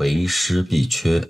为师必缺，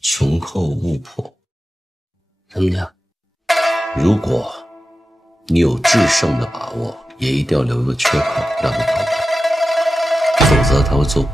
穷寇勿迫。怎么讲？如果你有制胜的把握，也一定要留一个缺口让他逃跑，否则他会做。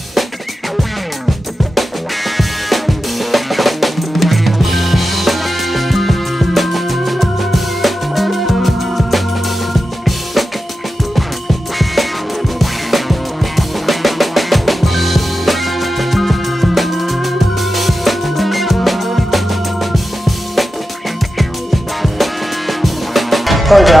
快点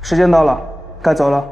时间到了该走了。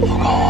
老公